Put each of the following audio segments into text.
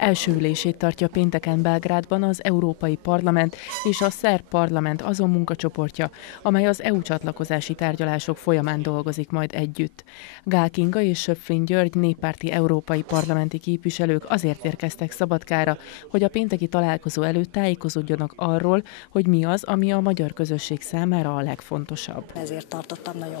Első ülését tartja pénteken Belgrádban az Európai Parlament és a Szerb Parlament azon munkacsoportja, amely az EU csatlakozási tárgyalások folyamán dolgozik majd együtt. Gál Kinga és Söpfény György néppárti európai parlamenti képviselők azért érkeztek Szabadkára, hogy a pénteki találkozó előtt tájékozódjanak arról, hogy mi az, ami a magyar közösség számára a legfontosabb. Ezért tartottam nagyon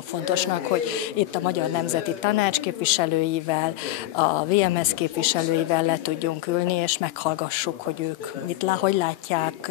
fontosnak, hogy itt a Magyar Nemzeti Tanács képviselőivel, a VMS képviselőivel le tudjunk ülni, és meghallgassuk, hogy ők mit lá, hogy látják,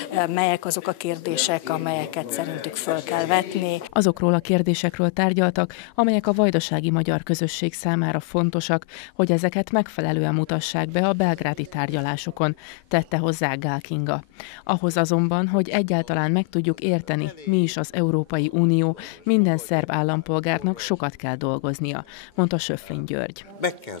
melyek azok a kérdések, amelyeket szerintük föl kell vetni. Azokról a kérdésekről tárgyaltak, amelyek a vajdasági magyar közösség számára fontosak, hogy ezeket megfelelően mutassák be a belgrádi tárgyalásokon, tette hozzá Gál Kinga. Ahhoz azonban, hogy egyáltalán meg tudjuk érteni, mi is az Európai Unió, minden szerb állampolgárnak sokat kell dolgoznia, mondta Söflény György. Meg kell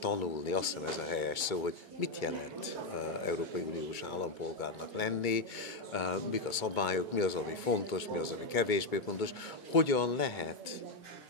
tanulni, azt hiszem ez a helyes szó, hogy mit jelent uh, Európai Uniós állampolgárnak lenni, uh, mik a szabályok, mi az, ami fontos, mi az, ami kevésbé fontos, hogyan lehet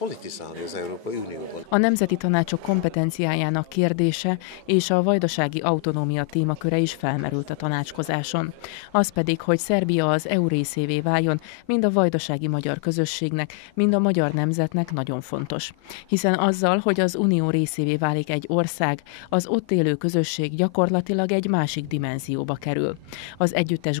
politizálni az Európai Unióban. A nemzeti tanácsok kompetenciájának kérdése és a vajdasági autonómia témaköre is felmerült a tanácskozáson. Az pedig, hogy Szerbia az EU részévé váljon, mind a vajdasági magyar közösségnek, mind a magyar nemzetnek nagyon fontos. Hiszen azzal, hogy az unió részévé válik egy ország, az ott élő közösség gyakorlatilag egy másik dimenzióba kerül. Az együttes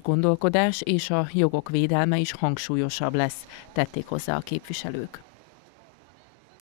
gondolkodás és a jogok védelme is hangsúlyosabb lesz, tették hozzá a képviselők.